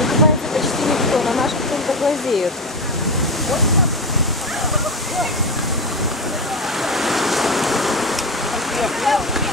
Не купается почти никто, на наших только глазеют. Yeah.